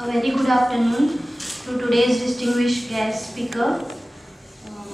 A very good afternoon to today's distinguished guest speaker, um,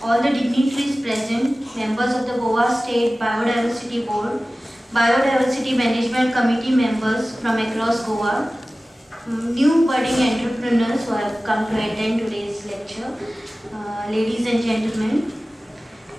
all the dignitaries present, members of the Goa State Biodiversity Board, Biodiversity Management Committee members from across Goa, um, new budding entrepreneurs who have come to attend today's lecture, uh, ladies and gentlemen.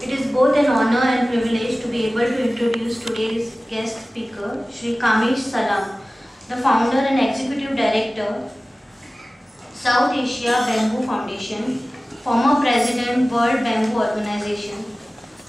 It is both an honor and privilege to be able to introduce today's guest speaker, Shri Kamesh Salam, the founder and executive director, South Asia Bamboo Foundation, former president, World Bamboo Organization,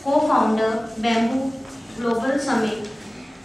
co-founder, Bamboo Global Summit,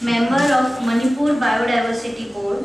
member of Manipur Biodiversity Board,